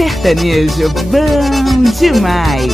Sertanejo bom demais.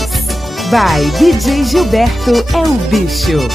Vai, DJ Gilberto é o bicho.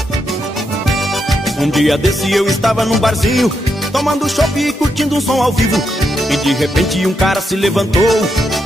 Um dia desse eu estava num barzinho, tomando chopp e curtindo um som ao vivo. E de repente um cara se levantou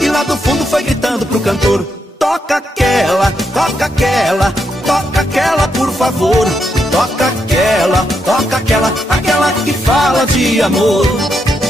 e lá do fundo foi gritando pro cantor: Toca aquela, toca aquela, toca aquela, por favor. Toca aquela, toca aquela, aquela que fala de amor.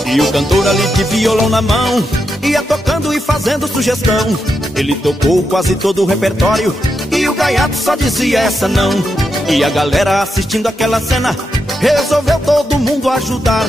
E o cantor ali de violão na mão ia tocando e fazendo sugestão. Ele tocou quase todo o repertório e o gaiato só dizia essa não. E a galera assistindo aquela cena resolveu todo mundo ajudar.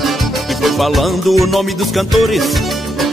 E foi falando o nome dos cantores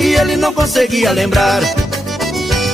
e ele não conseguia lembrar.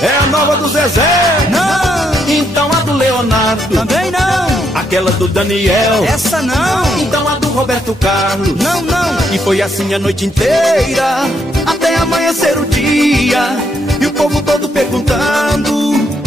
É a nova do Zezé? Não! Então a do Leonardo? Também não! Aquela do Daniel? Essa não! Então a do Roberto Carlos? Não, não! E foi assim a noite inteira, até amanhecer o dia. E o povo todo perguntando,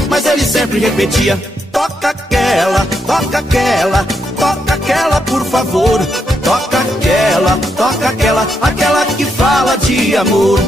mas ele sempre repetia: Toca aquela, toca aquela, toca aquela, por favor. Toca aquela, toca aquela, aquela que fala de amor.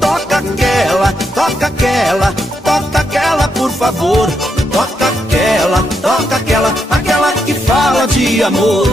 Toca aquela, toca aquela, toca aquela, por favor. Toca aquela, toca aquela, aquela que fala de amor.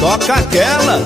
Toca aquela.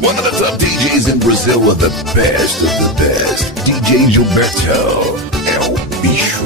One of the top DJs in Brazil with the best of the best. DJ Gilberto é o bicho.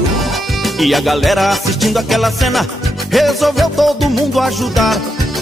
E a galera assistindo aquela cena resolveu todo mundo ajudar.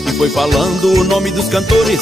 E foi falando o nome dos cantores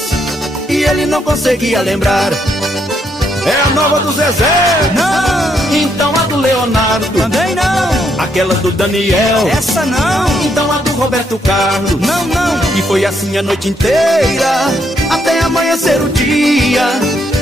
e ele não conseguia lembrar. É a nova do Zezé? Não! Então a do Leonardo? Também não! Aquela do Daniel? Essa não! Então a do Roberto Carlos? Não, não! E foi assim a noite inteira, até amanhecer o dia.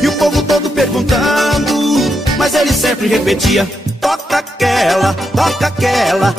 E o povo todo perguntando, mas ele sempre repetia: Toca aquela, toca aquela,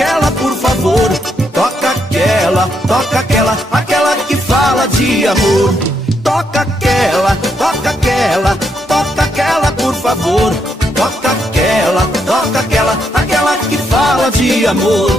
aquela, por favor. Toca aquela, toca aquela, aquela que fala de amor. Toca aquela, toca aquela, toca aquela, por favor. Toca aquela, toca aquela, aquela que fala de amor.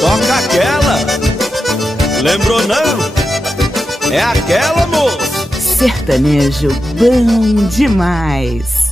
Toca aquela. Lembrou não? É aquela, moço. Sertanejo bom demais.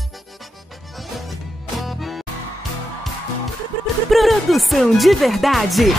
Produção de verdade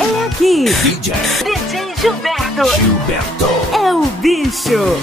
é aqui. DJ DJ Gilberto Gilberto. é o bicho.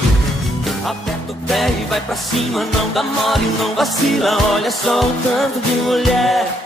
Aperta o pé e vai pra cima, não dá mole, não vacila, olha só o tanto de mulher.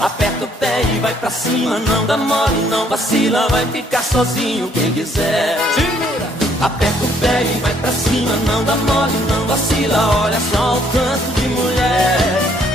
Aperta o pé e vai pra cima, não dá mole, não vacila, vai ficar sozinho quem quiser. Aperta o pé e vai pra cima, não dá mole, não vacila, olha só o tanto de mulher.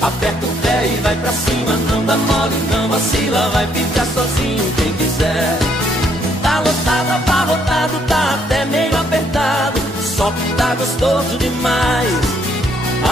Aperta o pé e vai pra cima, não dá mole, não vacila, vai ficar sozinho quem quiser. Tá lotado, abarrotado, tá até meio apertado, só que tá gostoso demais.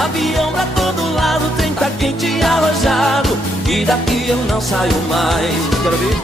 Avião pra todo lado, trem tá quente e arrojado, e daqui eu não saio mais. Quero ver?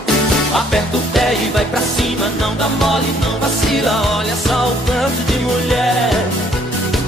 Aperta o pé e vai pra cima, não dá mole, não vacila, olha só o tanto de mulher.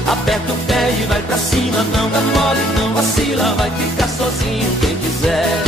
Aperta o pé e vai pra cima, não dá mole, não vacila, vai ficar sozinho quem quiser.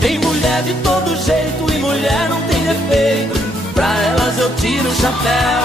Tem mulher de todo jeito e mulher não tem defeito, pra elas eu tiro o chapéu.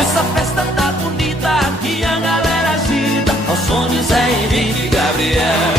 Essa festa tá bonita, aqui a galera agita, ao som de Zé Henrique e Gabriel.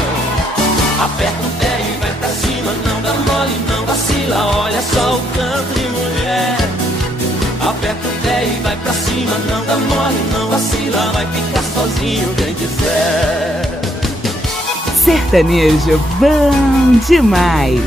Aperta o pé e vai pra cima, não dá mole, não vacila, olha só o canto de mulher. Aperta o pé e vai pra cima, não dá mole, não vacila, vai ficar sozinho quem quiser. Sertanejo bom demais.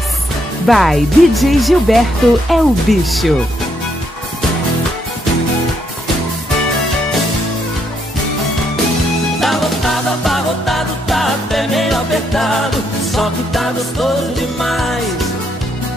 Vai, DJ Gilberto é o bicho. Tá lotado, abarrotado, tá até meio apertado, só que tá gostoso demais.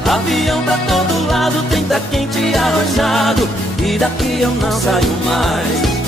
Avião pra todo lado, tem tá quente arranjado, e daqui eu não saio mais.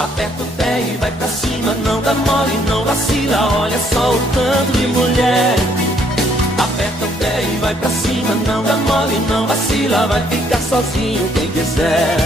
Aperta o pé e vai pra cima, não dá mole, não vacila, olha só o tanto de mulher. Aperta o pé e vai pra cima, não dá mole, não vacila, vai ficar sozinho quem quiser.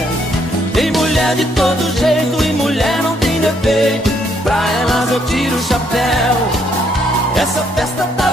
Tem mulher de todo jeito e mulher não tem defeito, pra elas eu tiro o chapéu. Essa festa tá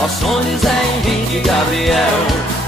Ao som de Zé Henrique e Gabriel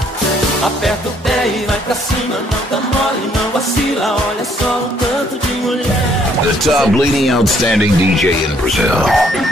Aperta o pé e vai pra cima Não dá mole, não vacila. Olha só o tanto de mulher. The top leading outstanding DJ in Brazil,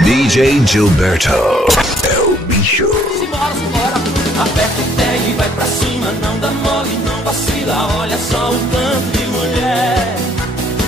DJ Gilberto El Bicho. Simbora, simbora. Aperta o pé e vai pra cima Não dá mole, não vacila. Olha só o tanto de mulher.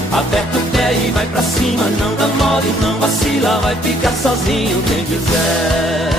Aperta o pé e vai pra cima Não dá mole, não vacila. Vai ficar sozinho quem quiser.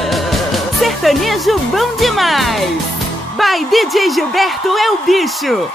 Sertanejo bom demais. By DJ Gilberto é o bicho.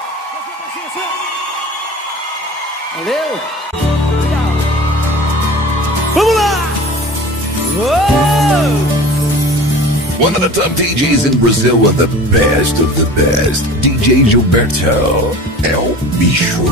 Valeu! Vamos lá! One of the top DJs in Brazil with the best of the best, DJ Gilberto El Bicho.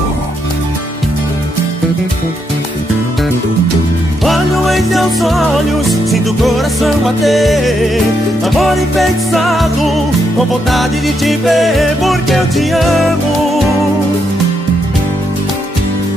Em teus olhos, sinto o coração bater. Amor enfeitiçado, com vontade de te ver Porque eu te amo.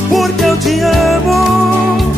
Porque eu te amo.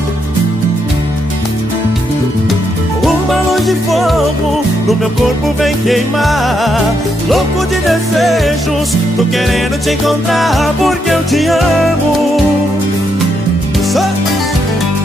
Uma luz de fogo no meu corpo vem queimar. Louco de desejos, tô querendo te encontrar Porque eu te amo.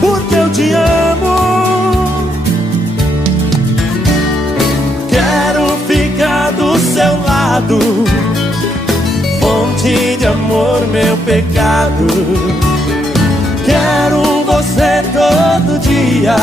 Porque eu te amo. Do seu lado, fonte de amor, meu pecado. Quero você todo dia,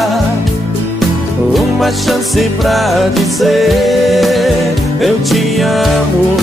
uma chance pra dizer eu te amo.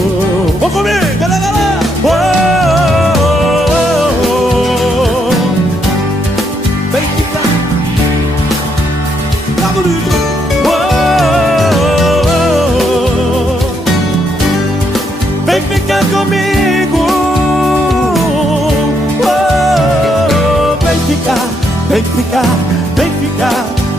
Vou comigo, galera!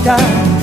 Ficar,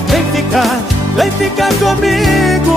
vem ficar Vem ficar comigo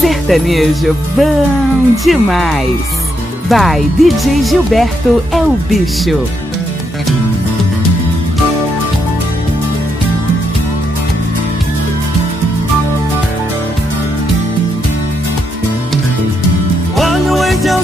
Sertanejo bom demais. By DJ Gilberto é o bicho.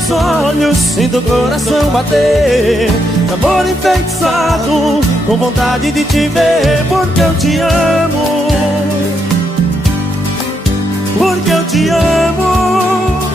Teus olhos, sinto o coração bater. Amor enfeitiçado, com vontade de te ver Porque eu te amo. Porque eu te amo.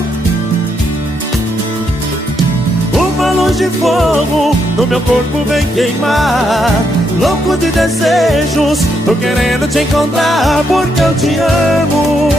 Uma luz de fogo no meu corpo vem queimar. Louco de desejos, tô querendo te encontrar Porque eu te amo.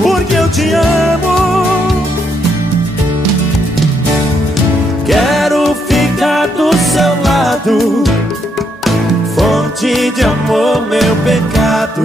Porque eu te amo. Quero ficar do seu lado, fonte de amor, meu pecado.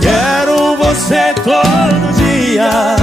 Quero você todo dia,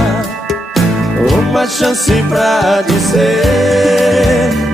uma chance pra dizer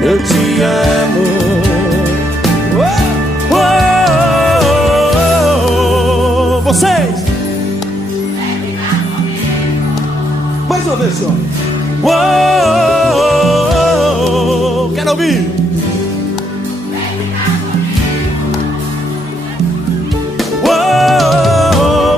eu te amo. Oh, oh, oh, oh. Vocês! Mais uma vez, senhor. Uou, quero ouvir.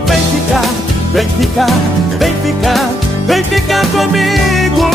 Vem ficar, vem ficar, vem ficar, vem ficar comigo.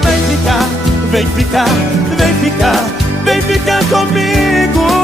Vem ficar, vem ficar, vem ficar, vem ficar comigo.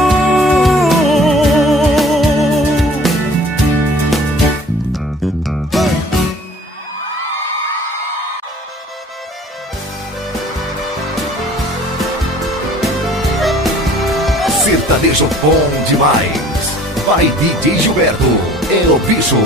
Sertanejo bom demais. Vai DJ Gilberto El Bicho.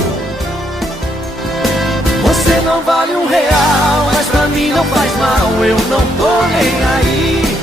Você não vale um real, mas pra mim não faz mal, eu não tô nem aí.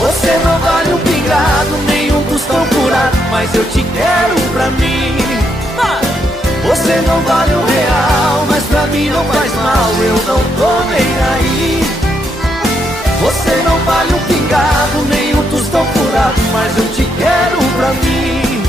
Você não vale um pingado, nem um tostão curado, mas eu te quero pra mim. Você não vale um real, mas pra mim não faz mal, eu não tô nem aí. Você não vale um pingado, nem um tostão furado, mas eu te quero pra mim.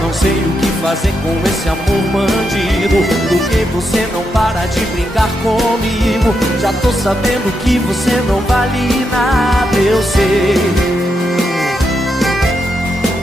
Não sei o que fazer com esse amor bandido? Por que você não para de brincar comigo? Já tô sabendo que você não vale nada, eu sei.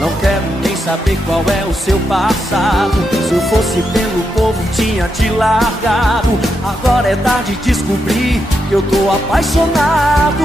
Não quero nem saber qual é o seu passado. Se eu fosse pelo povo, tinha te largado. Agora é tarde de descobrir que eu tô apaixonado.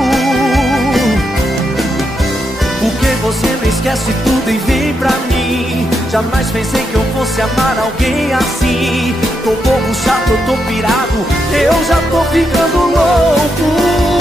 Por que você não esquece tudo e vem pra mim? Jamais pensei que eu fosse amar alguém assim Tô pouco chato, tô pirado Eu já tô ficando louco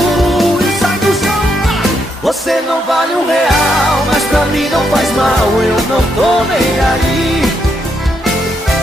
Você não vale um real Mas pra mim não faz mal Eu não tô nem aí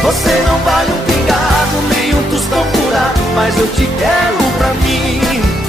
Você não vale um pingado Nem um tostão furado Mas eu te quero pra mim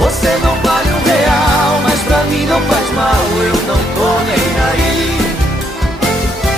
você não vale um real, mas pra mim não faz mal, eu não tô nem aí.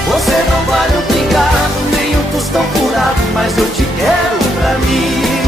Você não vale um pingado, nem um tostão furado, mas eu te quero pra mim.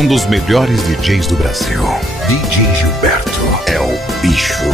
Um dos melhores DJs do Brasil, DJ Gilberto, é o bicho.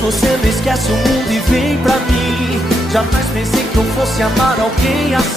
você não esquece o mundo e vem pra mim? Jamais pensei que eu fosse amar alguém assim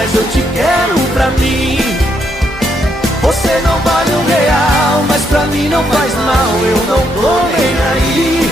Mas eu te quero pra mim você não vale um real, mas pra mim não faz mal, eu não tô nem aí.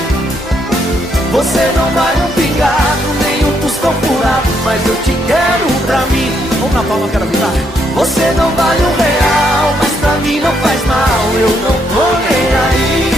Você não vale um pingado, nem um tostão furado, mas eu te quero pra mim. Vamos na palma, quero virar. Você não vale um real, mas pra mim não faz mal, eu não tô nem aí.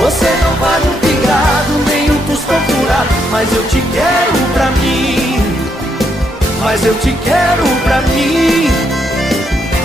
Você não vale um pingado, nem um tostão furado, mas eu te quero pra mim. Mas eu te quero pra mim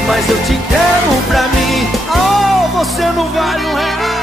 mas eu te quero pra mim. Oh, você não vale um real.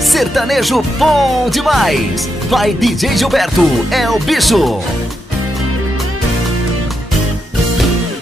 Sertanejo bom demais. Vai DJ Gilberto, é o bicho.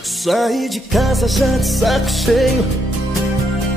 Saí de casa já de saco cheio.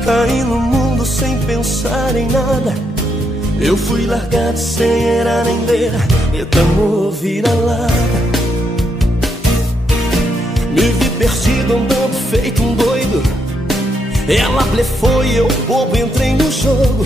Caí no mundo sem pensar em nada. Eu fui largado sem era nem beira E amor vira-lata Me vi perdido andando feito um doido. Ela blefou e eu bobo entrei no jogo.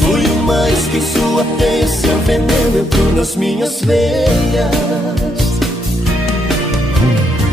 Fui o mais que sua Seu veneno entrou nas minhas veias.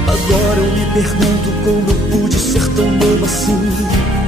Agora eu me pergunto como eu pude ser tão bobo assim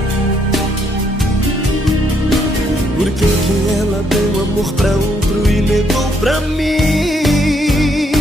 Por que, que ela deu amor pra outro e negou pra mim?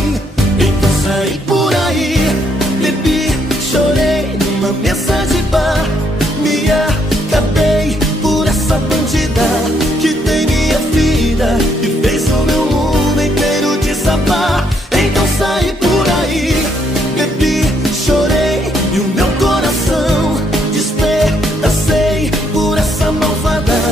Então saí por aí, bebi, chorei numa mesa de bar.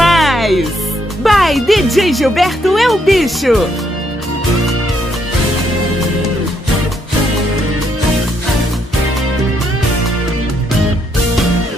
Demais! By DJ Gilberto é o bicho.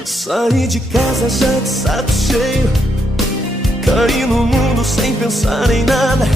Saí de casa já de saco cheio. Caí no mundo sem pensar em nada.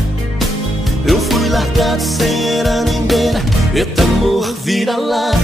Eu fui largado sem era nem beira. Eita amor, vira-lata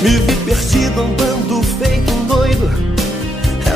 Me vi perdido andando feito um doido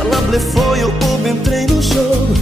Ela blefou e eu entrei no jogo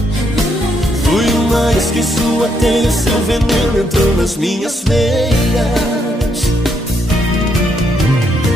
Fui mais que sua teia Seu veneno entrou nas minhas veias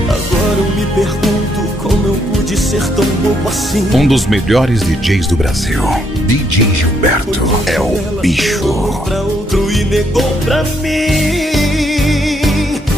Agora eu me pergunto como eu pude ser tão bobo assim. Um dos melhores DJs do Brasil, DJ Gilberto, é o bicho. Pra outro e negou pra mim.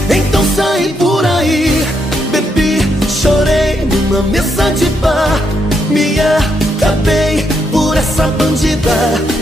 Então saí por aí, bebi, chorei numa mesa de bar. Me acabei tá por essa bandida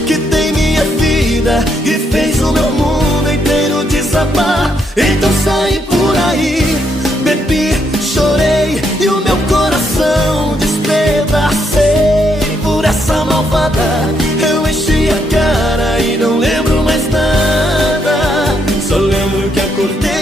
que tem minha vida e fez o meu mundo inteiro desabar. Então saí por aí, bebi, chorei e o meu coração despedacei por essa malvada. Eu enchi a cara e não lembro mais nada. Só lembro que acordei.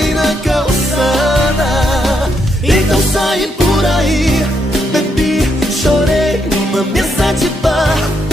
but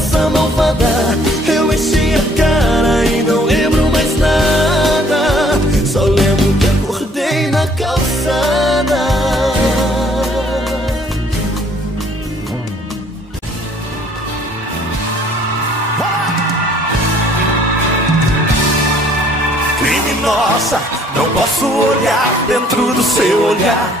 posso olhar dentro do seu olhar.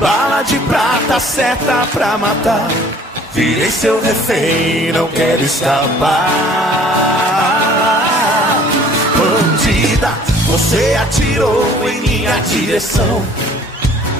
Bala de prata, seta pra matar. Virei seu refém, não quero escapar. Bandida, você atirou em minha direção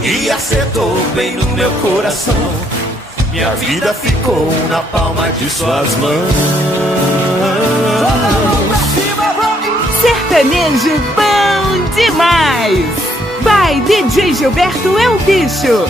e acertou bem no meu coração. Minha vida ficou na palma de suas mãos. Sertanejo bom demais! Vai, DJ Gilberto é o bicho!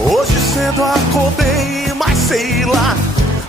Hoje cedo acordei, mas sei lá,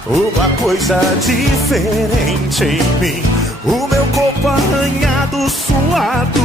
uma coisa diferente em mim. O meu corpo arranhado, suado,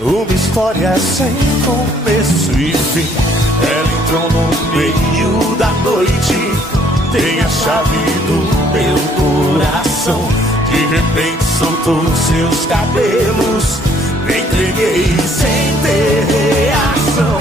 uma história sem começo e fim. Ela entrou no meio da noite, tem a chave do meu coração. De repente soltou seus cabelos, me entreguei sem ter reação.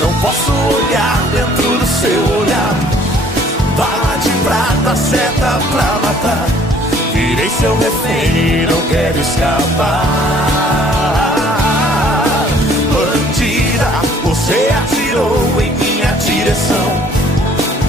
Não posso olhar dentro do seu olhar. Bala de prata, seta pra matar. Virei seu refém, não quero escapar. Bandida, você atirou em minha direção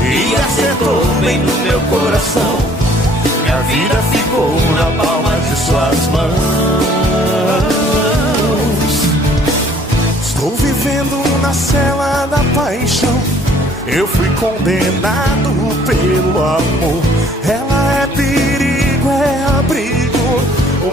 e acertou bem no meu coração. Minha vida ficou na palma de suas mãos. Estou vivendo na cela da paixão. Eu fui condenado pelo amor. Ela é perigo, é abrigo.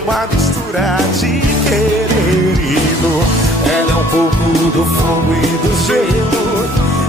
Uma mistura de querer dor. Ela é um pouco do fogo e do gelo.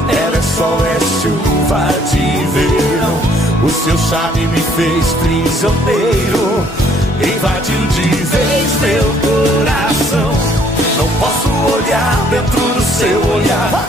Ela é sol, é chuva de verão. O seu charme me fez prisioneiro. Invadiu de vez meu coração. Não posso olhar dentro do seu olhar.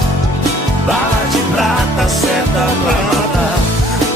Bala de prata, seta pra matar.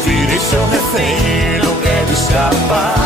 Virei seu refém, não quero escapar.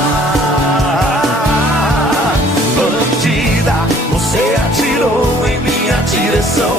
Bandida, você atirou em minha direção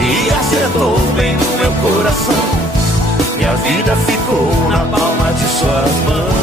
e acertou bem no meu coração. Vida ficou na palma de suas mãos.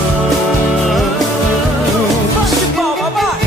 Bate palma, vai!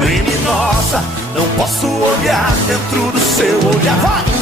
Criminosa, não posso olhar dentro do seu olhar. Vai!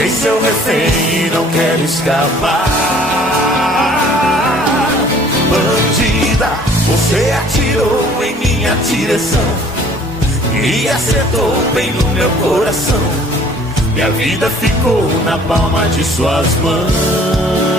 Virei seu refém e não quero escapar. Bandida, você atirou em minha direção e acertou bem no meu coração. Minha vida ficou na palma de suas mãos.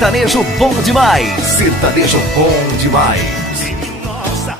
Sertanejo bom demais. Sertanejo bom demais. Criminosa,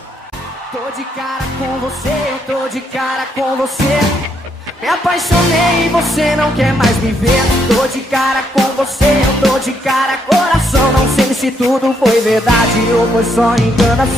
Tô de cara com você, eu tô de cara com você. Me apaixonei e você não quer mais me ver. Tô de cara com você, eu tô de cara, coração. Não sei se tudo foi verdade ou foi só enganação.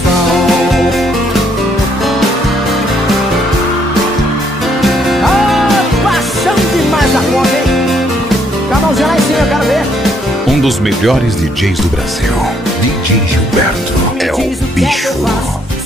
Ah, paixão demais a conta, hein? Com a mãozinha lá em cima, eu quero ver. Um dos melhores DJs do Brasil. DJ Gilberto é o é bicho.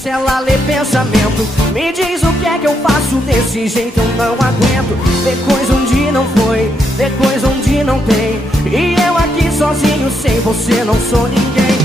se ela lê pensamento Me diz o que é que eu faço. Desse jeito eu não aguento. Ver coisa onde não foi Ver coisa onde não tem. E eu aqui sozinho Sem você não sou ninguém.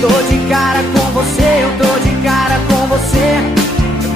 Tô de cara com você Eu tô de cara com você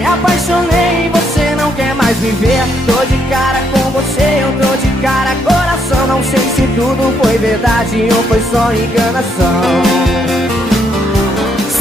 me apaixonei e você não quer mais viver Tô de cara com você Eu tô de cara coração Não sei se tudo foi verdade Ou foi só enganação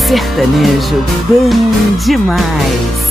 Sertanejo bom demais!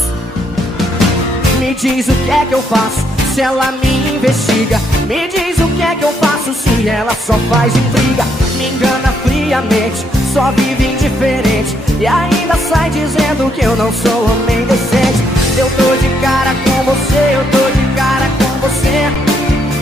Me diz o que é que eu faço se ela me investiga. Me diz o que é que eu faço se ela só faz intriga me engana friamente Só vive indiferente E ainda sai dizendo que eu não sou homem decente. Eu tô de cara com você, eu tô de cara com você.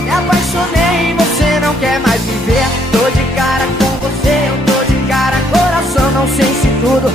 Me apaixonei e você não quer mais viver. Tô de cara com você, eu tô de cara Coração não sei se tudo.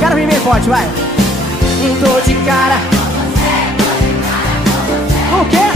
Quero vem bem forte, vai. Tô de cara. Com você, tô de cara com você. O quê?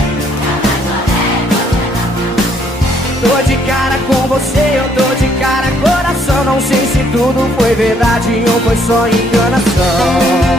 Tô de cara com você, eu tô de cara coração. Não sei se tudo foi verdade ou foi só enganação.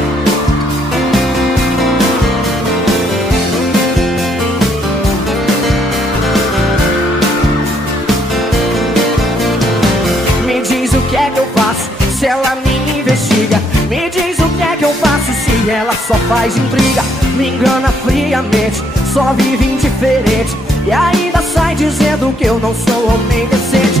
se ela me investiga Me diz o que é que eu faço se ela só faz intriga Me engana friamente, só vive indiferente. E ainda sai dizendo que eu não sou homem decente.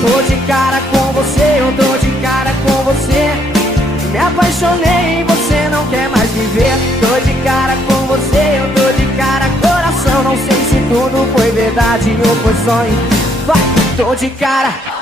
Tô de cara com você, eu tô de cara com você. Me apaixonei e você não quer mais viver Tô de cara com você, eu tô de cara coração. Não sei se tudo foi verdade ou foi sonho Vai, tô de cara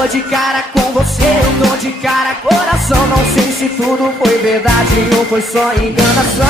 Tô de cara com você, eu tô de cara coração Não sei se tudo foi verdade ou foi só enganação.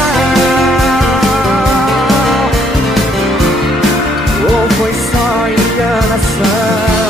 Ou foi só enganação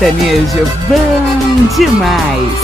sertanejo bom demais.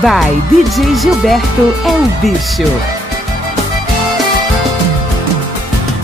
Vai, DJ Gilberto é o bicho.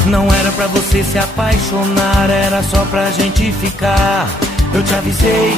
Não era pra você se apaixonar, era só pra gente ficar. Eu te avisei,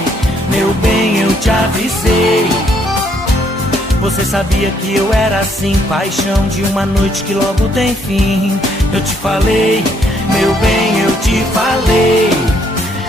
meu bem, eu te avisei. Você sabia que eu era assim, paixão de uma noite que logo tem fim. Eu te falei, meu bem, eu te falei.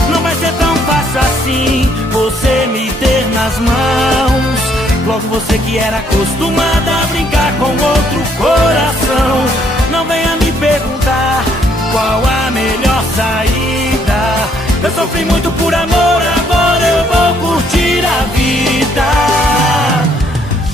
Não vai ser tão fácil assim você me ter nas mãos. Logo você que era acostumada a brincar com outro coração. Não venha me perguntar qual a melhor saída. Eu sofri muito por amor, agora eu vou curtir a vida.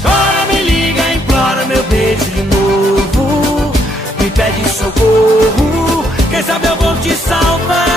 Chora, me liga, implora meu beijo de novo. Me pede socorro, quem sabe eu vou te salvar.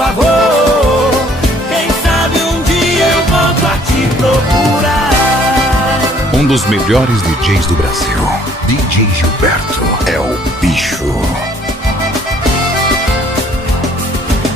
Favor. Quem sabe um dia eu volto a te procurar. Um dos melhores DJs do Brasil, DJ Gilberto, é o bicho.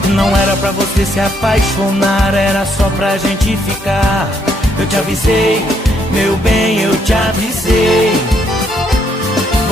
Não era pra você se apaixonar, era só pra gente ficar. Eu te avisei, meu bem, eu te avisei.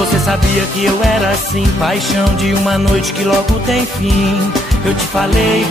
Você sabia que eu era assim, paixão de uma noite que logo tem fim eu te falei,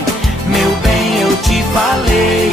meu bem, eu te falei.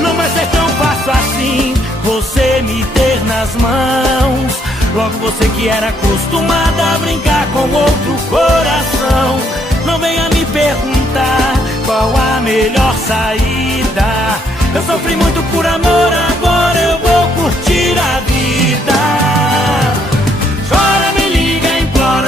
Não vai ser tão fácil assim você me ter nas mãos. Logo você que era acostumada a brincar com outro coração. Não venha me perguntar qual a melhor saída. Eu sofri muito por amor, agora eu vou curtir a vida.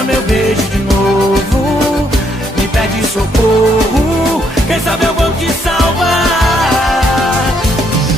Meu beijo de novo pede socorro. Quem sabe eu vou te salvar.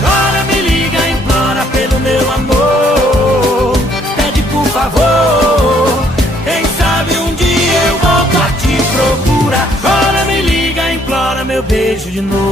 Chora, me liga, implora pelo meu amor. Pede por favor. Quem sabe um dia eu volto a te procurar. Chora, me liga, implora meu beijo de novo.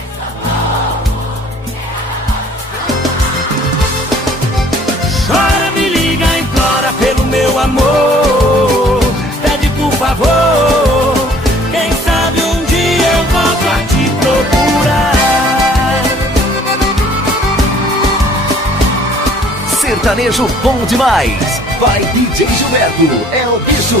Sertanejo bom demais. Vai DJ Gilberto, é o bicho.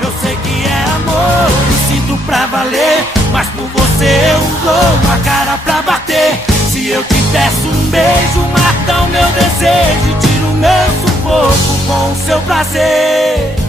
Eu sei que é amor, me sinto pra valer. Mas por você eu dou uma cara pra bater. Se eu te peço um beijo, mata o meu desejo e tira o meu sufoco com o seu prazer.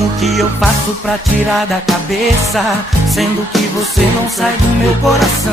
Como que eu faço pra tirar da cabeça Sendo que você não sai do meu coração.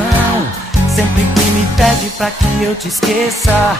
Sempre que me pede pra que eu te esqueça,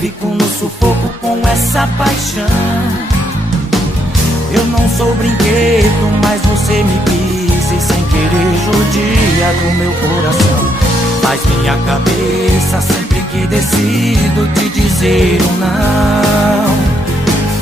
fico no sufoco com essa paixão. Eu não sou brinquedo, mas você me quis e sem querer judia do meu coração. Faz minha cabeça sempre que decido te dizer um não.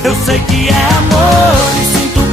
Eu sei que é amor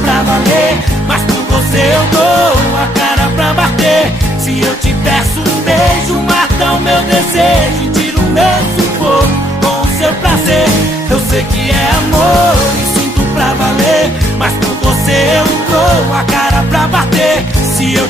pra valer, mas por você eu dou a cara pra bater. Se eu te peço um beijo, mata o meu desejo tira o meu sufoco com o seu prazer. Eu sei que é amor e sinto pra valer, mas por você eu dou a cara pra bater. Se eu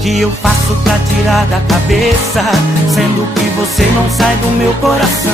que eu faço pra tirar da cabeça? Sendo que você não sai do meu coração.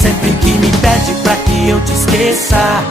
Sempre que me pede pra que eu te esqueça,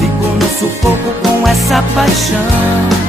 fico no sufoco com essa paixão.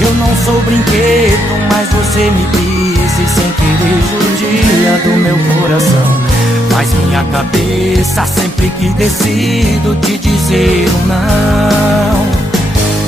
Eu não sou brinquedo, mas você me quis e sem querer judia do meu coração. Faz minha cabeça sempre que decido te dizer um não.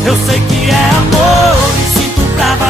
Eu sei que é amor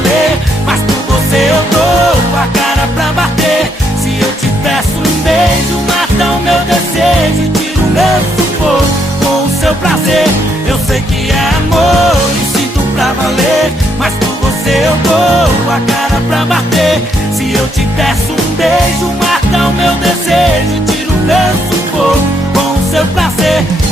valer, mas por você eu dou a cara pra bater. Se eu te peço um beijo, mata o meu desejo tira o meu sufoco com o seu prazer. Eu sei que é amor e sinto pra valer, mas por você eu dou a cara pra bater. Se eu te peço um beijo, mata o meu desejo tira o meu sufoco com o seu prazer.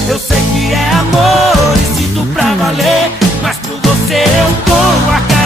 Eu sei que é amor e sinto pra valer, mas por você eu dou a cara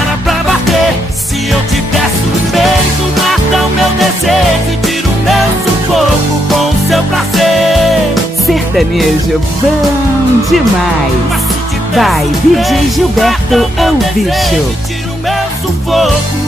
e tira o meu sufoco com o seu prazer. Sertanejo bom demais. Mas se Vai, DJ Gilberto é o bicho. Tira o meu sufoco.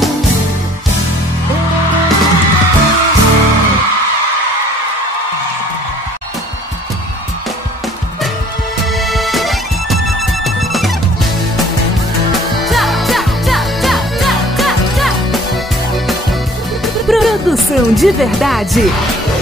Produção de verdade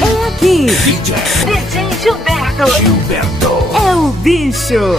é aqui. DJ DJ Gilberto Gilberto. é o bicho.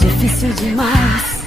Difícil demais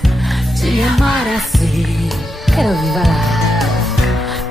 te amar assim. Quero ouvir falar.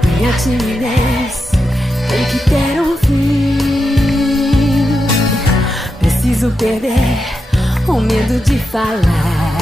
Minha timidez tem que ter um fim. Preciso perder o medo de falar.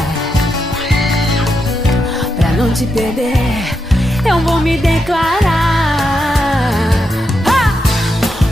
Pra não te perder, eu vou me declarar.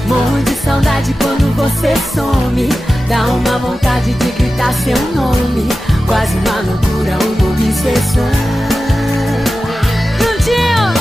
Morro de saudade quando você some. Dá uma vontade de gritar seu nome. Quase uma loucura, uma obsessão. Juntinho!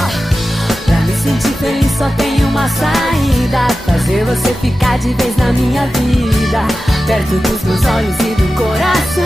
Pra me sentir feliz só tem uma saída. Fazer você ficar de vez na minha vida. Perto dos meus olhos e do coração.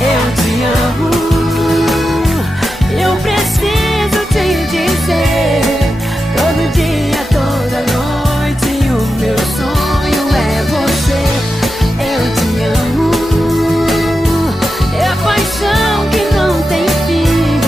Eu te amo. Te dizer. Todo dia, toda noite. O meu sonho é você. Eu te amo. É a paixão que não tem fim.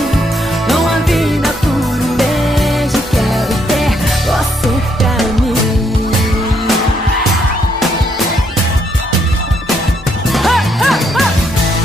Não há vida por um beijo. Quero ter você pra mim.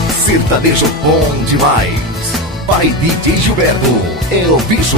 Sertanejo bom demais. Vai DJ Gilberto. É o bicho.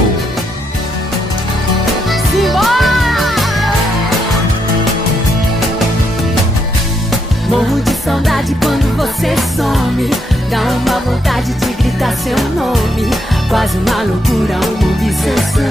Morro de saudade quando você some. Dá uma vontade de gritar seu nome. Quase uma loucura, uma obsessão.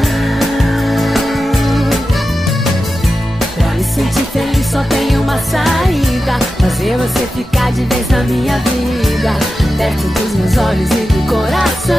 Pra me sentir feliz só tem uma saída. Fazer você ficar de vez na minha vida. Perto dos meus olhos e do coração.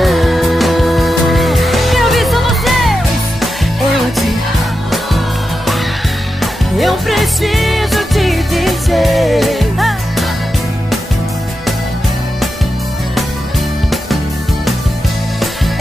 Quero ouvir só vocês. Eu te eu preciso te dizer.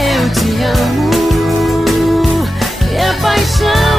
Eu te amo. É paixão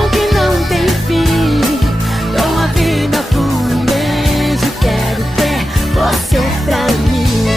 olham pra mim.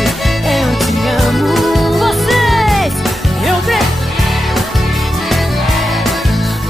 Eu te amo. Vocês, eu te.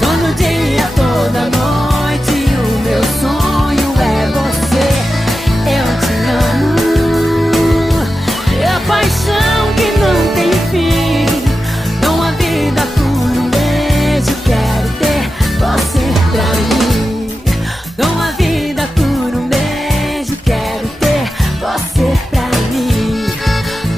Todo dia, toda noite.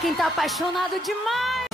Quem tá apaixonado demais.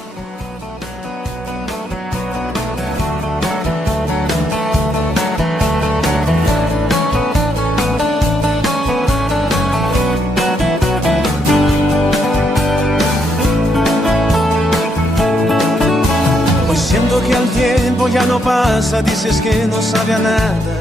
Hoy siento que el tiempo ya no pasa, dices que no sabe nada.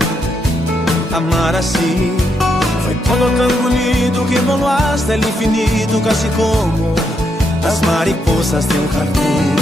Amar así fue todo tan bonito que voló hasta el infinito, casi como las mariposas de un jardín.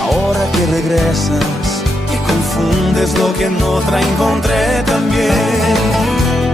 Ahora que regresas y confundes lo que en otra encontré también.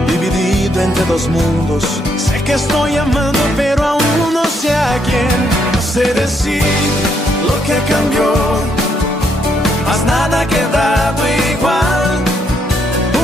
Dividido entre dos mundos, sé que estoy amando, pero aún no sé a quién. No sé decir lo que cambió, mas nada ha quedado igual.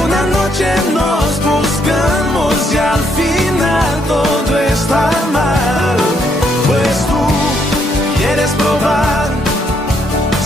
Una noche nos buscamos y al final todo está mal.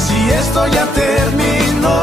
Si esto ya terminó.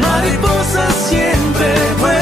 Mariposa siempre vuelve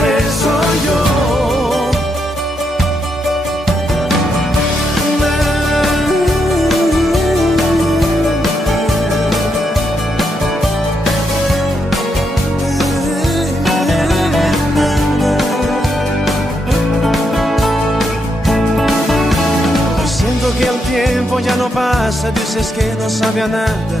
ya no pasa, dices que no sabe a nada.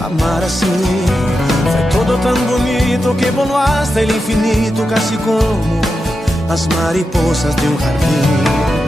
Amar así fue todo tan bonito que voló hasta el infinito, casi como las mariposas de un jardín.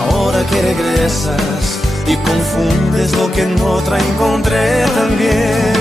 Ahora que regresas y confundes lo que en otra encontré también.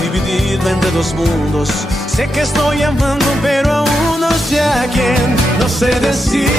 Dividido entre dos mundos, sé que estoy amando, pero aún no sé a quién. No sé decir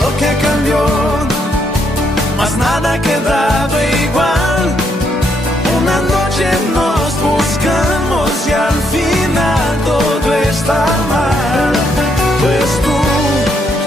lo que cambió, mas nada ha quedado igual. Una noche nos buscamos y al final todo está mal. Pues tú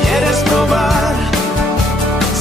quieres probar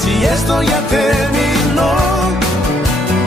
si esto ya terminó.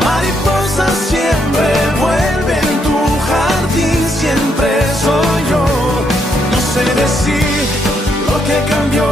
Mariposa siempre vuelve en tu jardín, siempre soy yo. No sé decir lo que cambió,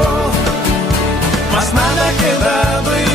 mas nada ha quedado igual.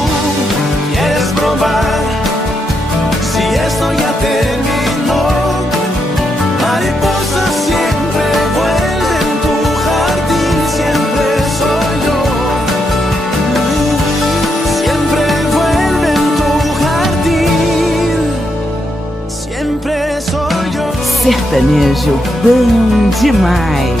Sertanejo bom demais.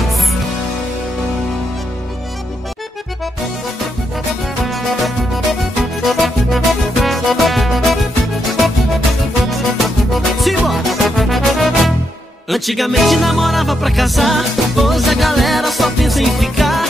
Antigamente namorava pra casar, hoje a galera só pensa em ficar.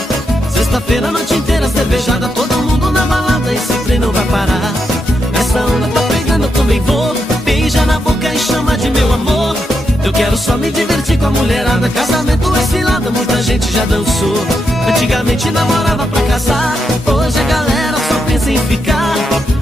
Sexta-feira noite inteira cervejada, todo mundo na balada e sempre não vai parar. Essa onda tá pegando, eu também vou. Beija na boca e chama de meu amor. Quero só me divertir com a mulherada. Casamento é muita gente já dançou. Antigamente namorava pra casar, hoje a galera só pensa em ficar.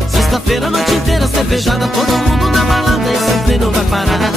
Sexta-feira noite inteira cervejada, todo mundo na balada e sempre não vai parar.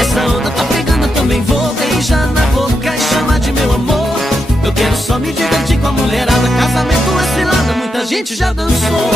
Essa onda tá pegando, também vou. Beija na boca e chama de meu amor. Eu quero só me divertir com a mulherada. Casamento é muita gente já dançou.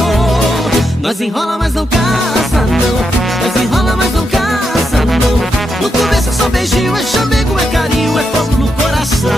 Nós enrola, mas não casa, não. Nós enrola, mas não casa, não. No começo é só beijinho, é chamego, é carinho, é fogo no coração.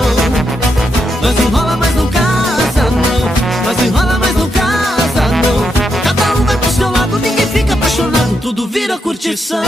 Nós enrola, mas não casa, não. Nós enrola, mas não casa, não. Cada um vai pro seu lado, ninguém fica apaixonado, tudo vira curtição.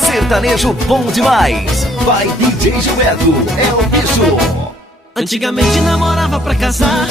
Sertanejo bom demais. Vai DJ Gilberto, é o bicho. Antigamente namorava pra casar,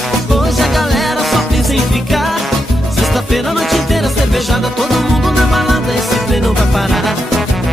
cervejada, todo mundo na balada, esse trem não vai parar.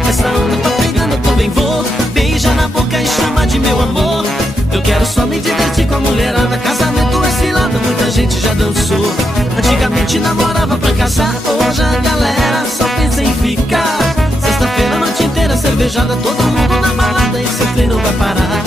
Essa onda tá pegando, também vou. Beija na boca e chama de meu amor. Eu quero só me divertir com a mulherada. Casamento é cilada, muita gente já dançou. Antigamente namorava pra casar, hoje a galera só pensa em ficar. Sexta-feira noite inteira cervejada, todo mundo na balada, esse trem não vai parar.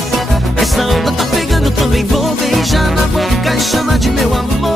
Essa onda tá pegando, também vou beijar na boca e chama de meu amor.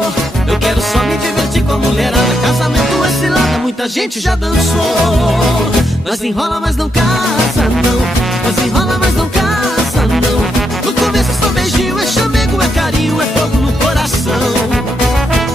Eu quero só me divertir com a mulherada. Casamento é cilada, muita gente já dançou. Mas enrola, mas não casa, não. Mas enrola, mas não casa, não. No começo só beijinho, é chamego, é carinho, é fogo no coração.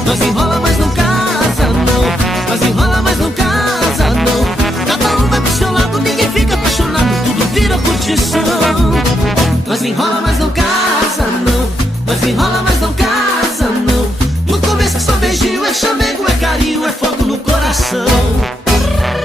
Mas enrola, mas não casa, não. Mas enrola, mas não casa, não. Cada um vai pro seu lado, ninguém fica apaixonado. Tudo vira curtição. Mas enrola, mas não casa, não. Mas enrola, mas não casa, começo é chamego, é carinho, é fogo no coração.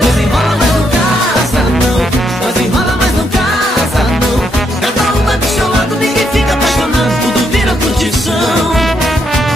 Mas enrola, mas não casa, não. Mas enrola, mas não casa, não. Cada um vai pro seu lado, ninguém fica apaixonado Tudo vira curtição.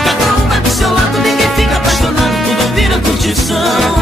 Cada um vai pro seu lado, ninguém fica apaixonado Tudo vira curtição.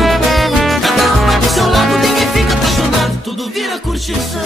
Cada um vai pro seu lado, ninguém fica apaixonado Tudo vira curtição.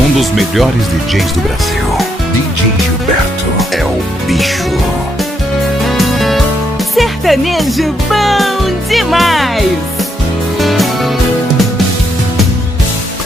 Um dos melhores DJs do Brasil. Sertanejo bom demais.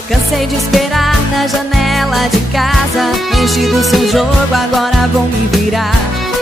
Cansei de esperar na janela de casa. Enchi do seu jogo, agora vou me virar.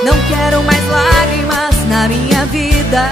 Não quero mais lágrimas na minha vida.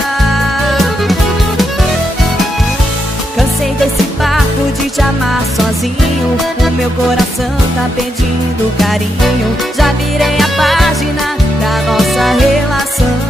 Cansei desse papo de te amar sozinho. O meu coração tá pedindo carinho. Já virei a página da nossa relação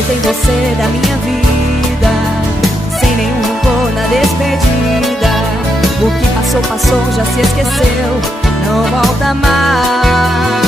Deletei você da minha vida Sem nenhum rancor na despedida. O que passou, passou, já se esqueceu Não volta mais.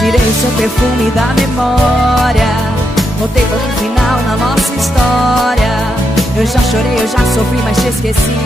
Tirei o seu perfume da memória Botei ponto final na nossa história. Eu já chorei, eu já sofri, mas te esqueci.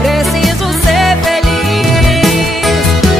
Preciso ser feliz.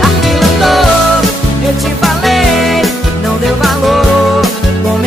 Aquilandou, eu te falei Não deu valor,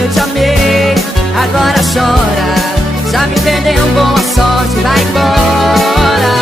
eu te amei. Agora chora, já me perdeu, boa sorte, vai embora.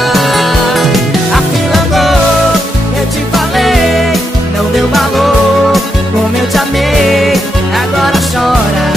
Aquilandou, eu te falei Não deu valor, como eu te amei Agora chora.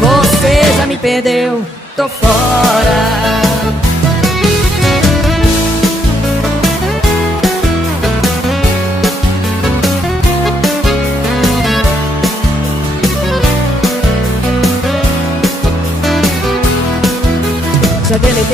Você já me perdeu, tô fora.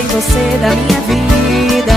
Deletei você da minha vida,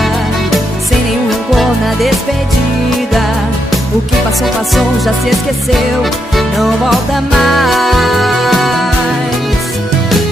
sem nenhum rancor na despedida. O que passou, passou, já se esqueceu, não volta mais.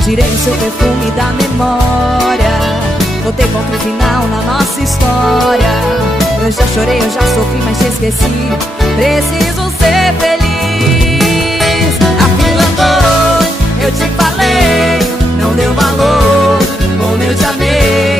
Tirei o seu perfume da memória Botei ponto final na nossa história Eu já chorei, eu já sofri, mas te esqueci Preciso ser feliz A fila andou, eu te falei Não deu valor, como eu te amei.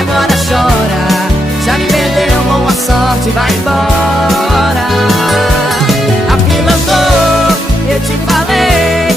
Agora chora, já me perdeu Boa sorte, vai embora. A fila andou, eu te falei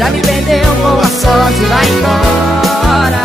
Já me perdeu, boa sorte, vai embora.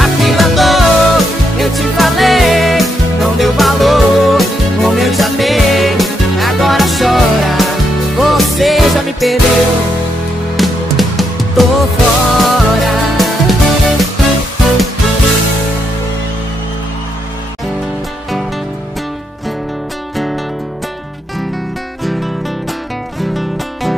A fila andou, eu te falei, não deu valor. Como eu te amei, agora chora. Você já me perdeu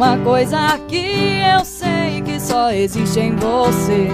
Alguma coisa que eu sei que só existe em você.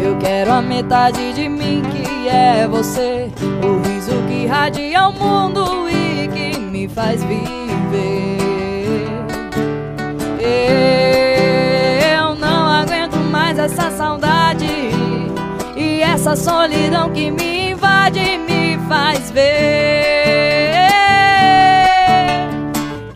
Eu quero a metade de mim que é você. O riso que radia o mundo e que me faz viver. Eu não aguento mais essa saudade e essa solidão que me invade me faz ver.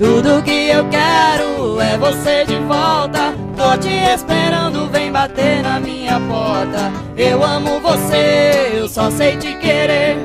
Tudo que eu quero é você de volta. Tô te esperando, vem bater na minha porta. Eu amo você, eu só sei te querer.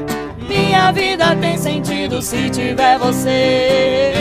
Minha vida tem sentido se tiver você.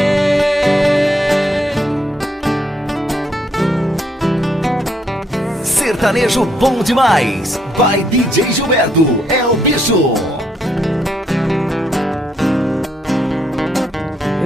Sertanejo bom demais. Vai DJ Gilberto, é o bicho.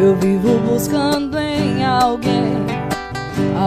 Eu vivo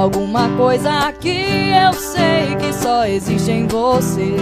alguma coisa que eu sei que só existe em você.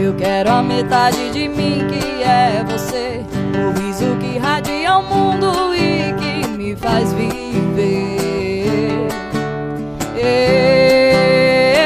Eu quero a metade de mim que é você, o riso que radia o mundo e que me faz viver.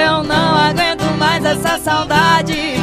Eu não aguento mais essa saudade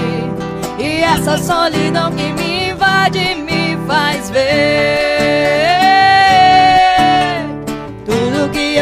e essa solidão que me invade me faz ver.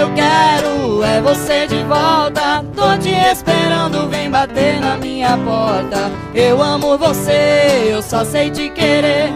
Eu quero é você de volta. Tô te esperando, vem bater na minha porta. Eu amo você, eu só sei te querer.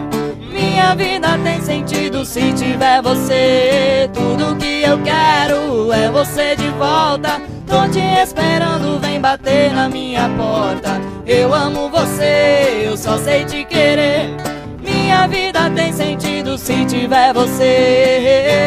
Minha vida tem sentido se tiver você. Tudo que eu quero é você de volta. Tô te esperando, vem bater na minha porta. Eu amo você, eu só sei te querer. Minha vida tem sentido se tiver você.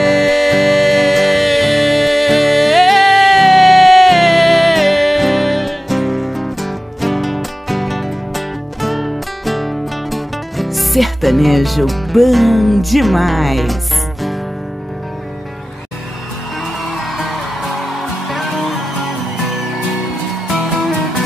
Sertanejo bom demais.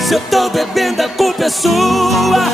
Se eu tô bebendo, a culpa é sua.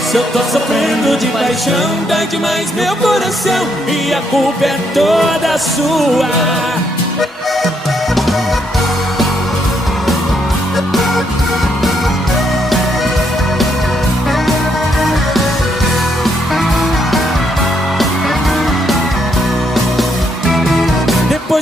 Se eu tô sofrendo de paixão, dói demais meu coração. E a culpa é toda sua.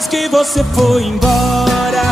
Depois que você foi embora,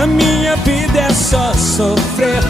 a minha vida é só sofrer.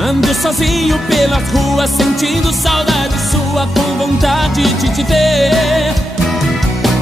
Ando sozinho pelas ruas, sentindo saudade sua, com vontade de te ver.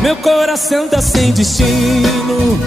Meu coração tá sem destino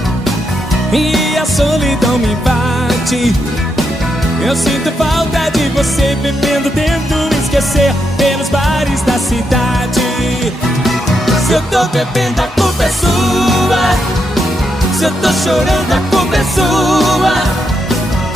e a solidão me bate. Eu sinto falta de você bebendo, tento esquecer pelos bares da cidade. Se eu tô bebendo, a culpa é sua. Se eu tô chorando, a culpa é sua.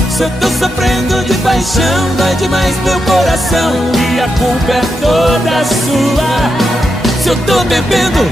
Se eu tô sofrendo de paixão, dói demais meu coração. E a culpa é toda sua. Se eu tô bebendo,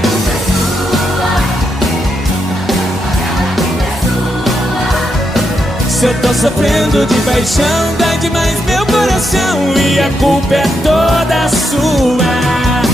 Se eu tô sofrendo de paixão, dói demais meu coração. E a culpa é toda sua.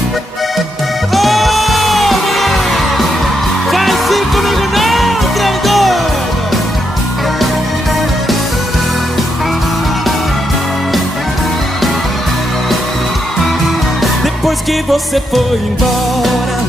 Depois que você foi embora,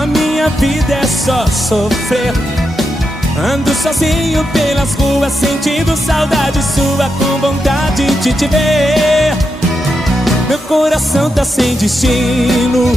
a minha vida é só sofrer. Ando sozinho pelas ruas, sentindo saudade sua, com vontade de te ver. Meu coração tá sem destino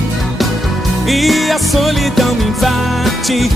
e a solidão me invade.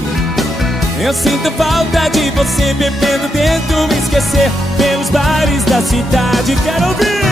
Eu sinto falta de você bebendo, tento me esquecer pelos bares da cidade. Quero ouvir!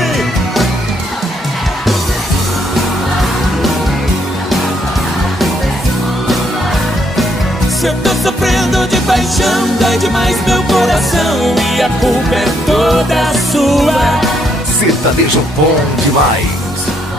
Se eu tô sofrendo de paixão, dói demais meu coração e a culpa é toda sua. Sertanejo bom demais.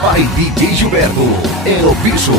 Vai DJ Gilberto, é o bicho.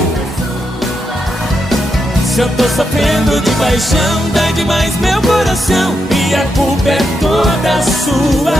Se eu tô sofrendo de paixão, dói demais meu coração e a culpa é toda sua.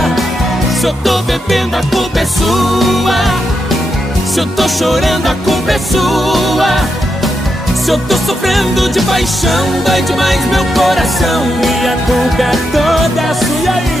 Se eu tô bebendo, a culpa é sua. Se eu tô chorando, a culpa é sua. Se eu tô sofrendo de paixão, dói demais meu coração e a culpa é toda sua. Aí?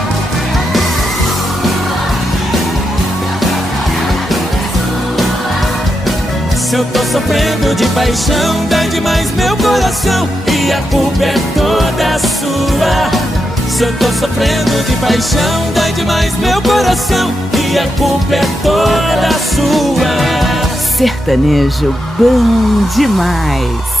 Se eu tô sofrendo de paixão, dói demais meu coração e a culpa é toda sua. Se eu tô sofrendo de paixão, dói demais meu coração e a culpa é toda sua. Sertanejo bom demais.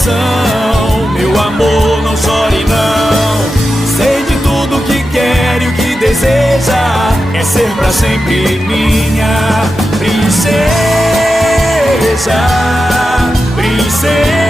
Coração. Meu amor, não chore não. Sei de tudo que quer e o que deseja é ser pra sempre minha princesa. Princesa.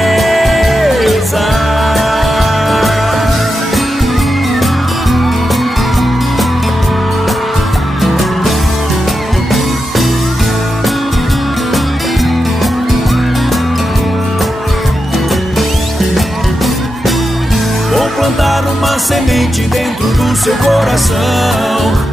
Semente dentro do seu coração.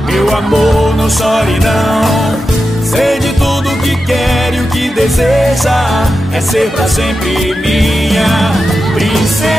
Meu amor, não chore não. Sei de tudo que quer e o que deseja é ser pra sempre minha princesa,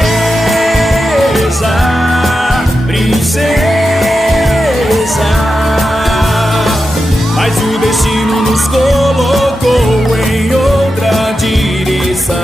princesa. Mas o destino nos colocou em outra direção.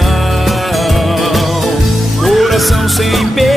Coração sem permissão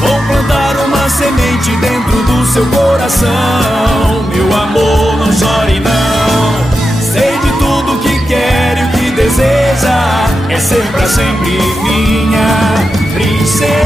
Vou plantar uma semente dentro do seu coração. Meu amor, não chore não. Sei de tudo que quer e o que deseja é ser pra sempre minha princesa.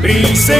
Princesa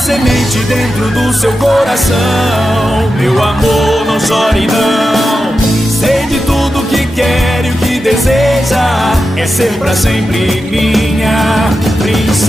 semente dentro do seu coração. Meu amor, não chore não. Sei de tudo que quer e o que deseja é ser pra sempre minha princesa,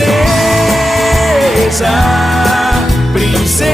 princesa,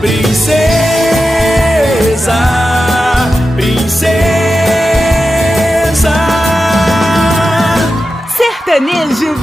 princesa, princesa. Sertanejo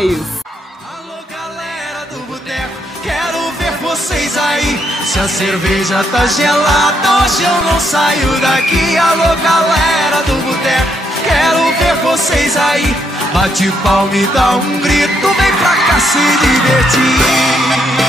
demais! Alô, galera do boteco, quero ver vocês aí. Se a cerveja tá gelada, hoje eu não saio daqui. Alô, galera do boteco, quero ver vocês aí. Bate palma e dá um grito, vem pra cá se divertir.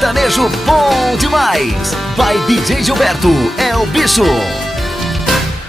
Sertanejo bom demais. Vai DJ Gilberto, é o bicho.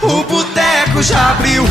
O boteco já abriu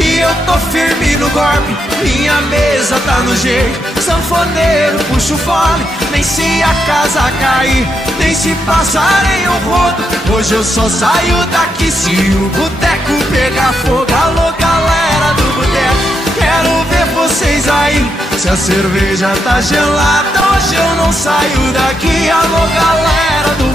e eu tô firme no golpe. Minha mesa tá no jeito, sanfoneiro puxa o fole. Nem se a casa cair, nem se passarem o rodo. Hoje eu só saio daqui se o boteco pegar fogo. Alô, galera do boteco. Quero ver vocês aí. Se a cerveja tá gelada, hoje eu não saio daqui. Alô, galera do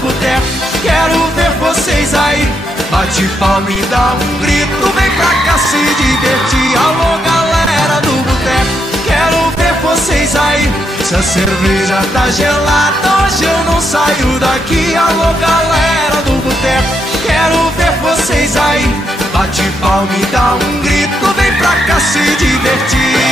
boteco. Quero ver vocês aí. Bate palma e dá um grito. Vem pra cá se divertir. Alô, galera do boteco. Quero ver vocês aí. Se a cerveja tá gelada, hoje eu não saio daqui. Alô, galera do boteco. Quero ver vocês aí. Bate palma e dá um grito, vem pra cá se divertir.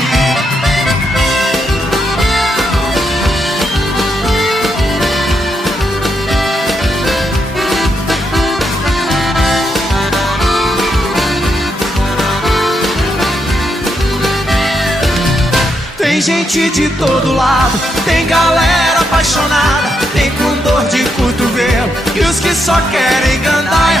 Tem gente de todo lado, tem galera apaixonada, tem com dor de cotovelo. E os que só querem gandaia,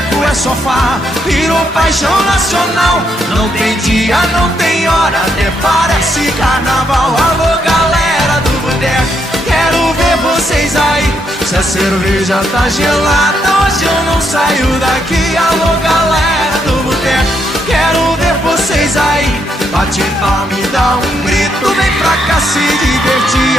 boteco é sofá. Virou paixão nacional, não tem dia, não tem hora, até parece carnaval. Alô, galera do boteco, quero ver vocês aí. Se a cerveja tá gelada, hoje eu não saio daqui. Alô, galera do boteco. Quero ver vocês aí Bate palma dá um grito Vem pra cá se divertir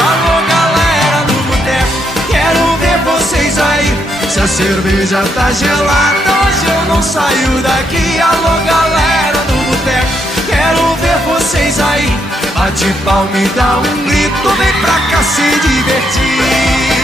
Alô galera do boteco Quero ver vocês aí. Se a cerveja tá gelada, hoje eu não saio daqui. Alô, galera do boteco. Quero ver vocês aí. Bate palma e dá um grito. Vem pra cá se divertir.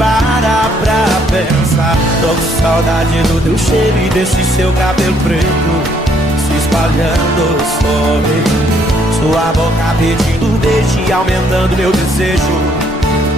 Para pra pensar. Tô com saudade do teu cheiro E desse seu cabelo preto Se espalhando sobre Sua boca pedindo beijo E aumentando meu desejo.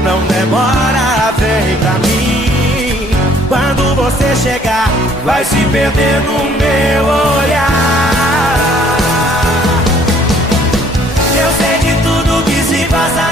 Não demora, vem pra mim. Quando você chegar, vai se perder no meu olhar. Eu sei de tudo que se passa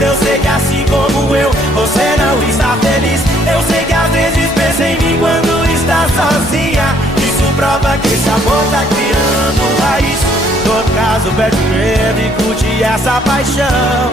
Eu sei que assim como eu, você não está feliz. Eu sei que às vezes pensa em mim quando está sozinha. Isso prova que esse amor tá criando raiz. Todo caso, perde medo e curte essa paixão.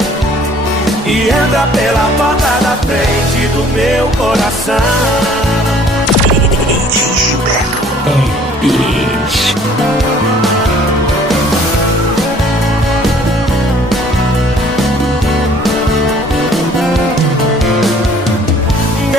E entra pela porta da frente do meu coração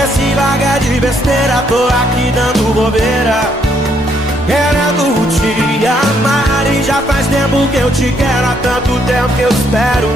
Nesse vaga de besteira tô aqui dando bobeira. Querendo te amar E já faz tempo que eu te quero Há tanto tempo que eu espero.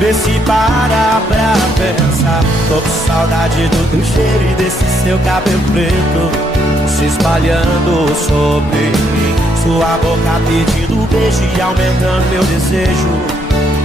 Vê se para pra pensar. Tô com saudade do teu cheiro e desse seu cabelo preto. Se espalhando sobre mim. Sua boca pedindo beijo e aumentando meu desejo.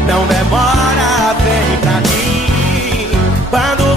Não demora, vem pra mim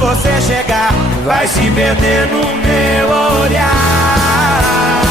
você chegar, vai se perder no meu olhar.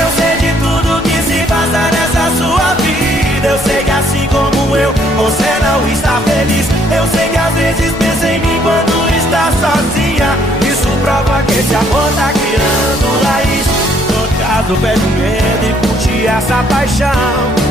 Eu sei de tudo que se passa nessa sua vida. Eu sei que assim como eu, você não está feliz. Eu sei que às vezes pensa em mim quando está sozinha. Isso prova que esse amor tá criando raiz. No caso, perde o medo e curte essa paixão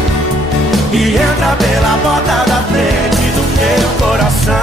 E entra pela porta da frente do meu coração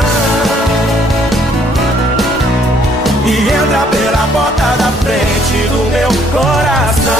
e entra pela porta da frente do meu coração.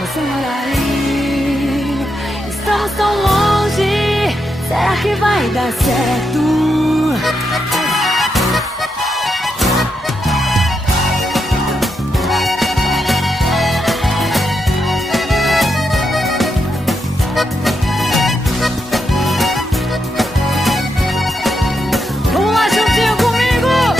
Você mora aí, estamos tão longe. Será que vai dar certo?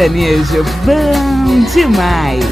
Sertanejo bom demais.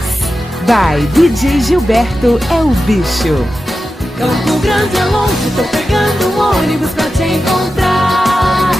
Vai, DJ Gilberto é o bicho. Campo Grande é longe, tô pegando um ônibus pra te encontrar.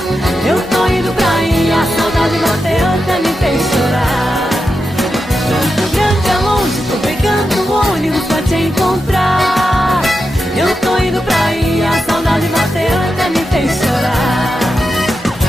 Eu tô indo pra aí, a saudade bateu até me fez chorar. Campo Grande é longe, tô pegando um ônibus pra te encontrar. Eu tô indo pra aí, a saudade bateu até me fez chorar.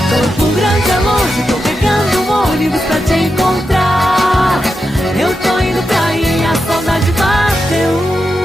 Campo Grande é longe, tô pegando um ônibus pra te encontrar. Eu tô indo pra aí, a saudade bateu.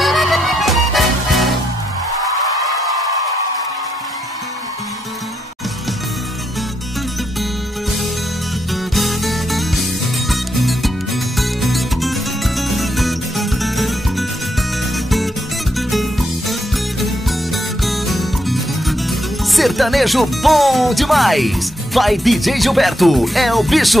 Sertanejo bom demais. Vai DJ Gilberto, é o bicho.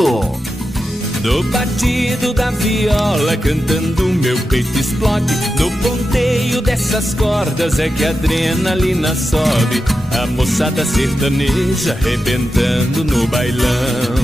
No batido da viola, cantando meu peito explode. No ponteio dessas cordas é que a adrenalina sobe. A moçada sertaneja arrebentando no bailão.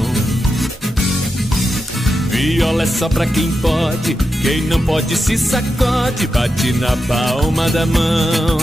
Viola é só pra quem pode, quem não pode se sacode, bate na palma da mão.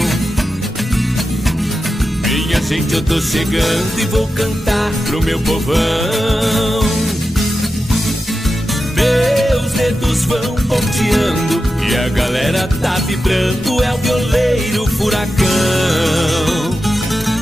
Minha gente, eu tô chegando e vou cantar pro meu povão. Meus dedos vão ponteando e a galera tá vibrando. É o violeiro furacão.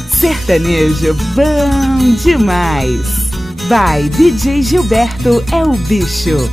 Sertanejo bom demais. Vai, DJ Gilberto é o bicho.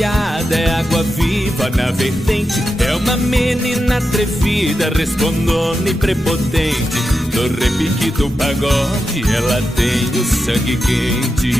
Ponteada é água viva na vertente. É uma menina atrevida, respondona e prepotente. No repique do pagode, ela tem o sangue quente.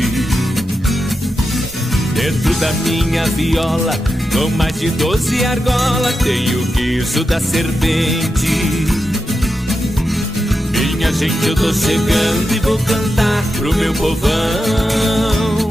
Dentro da minha viola, com mais de doze argolas, tem o guiso da serpente. Minha gente, eu tô chegando e vou cantar pro meu povão.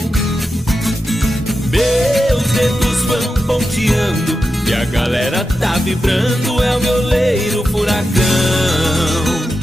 Meus dedos vão ponteando e a galera tá vibrando. É o violeiro furacão.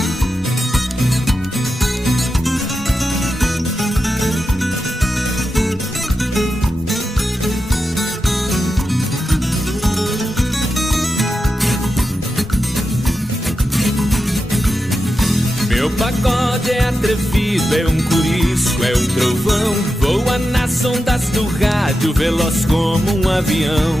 É um curisco, é um trovão. Voa nas ondas do rádio, veloz como um avião.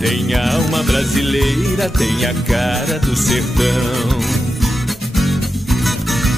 Tem alma brasileira, tem a cara do sertão.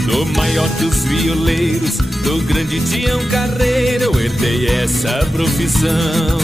Do maior dos violeiros, do grande Tião Carreira, eu herdei essa profissão.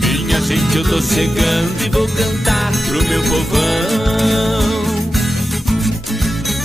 Minha gente, eu tô chegando e vou cantar pro meu povão.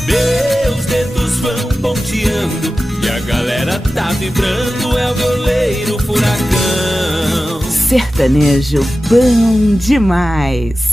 Meus dedos vão ponteando e a galera tá vibrando. É o violeiro furacão. Sertanejo bom demais.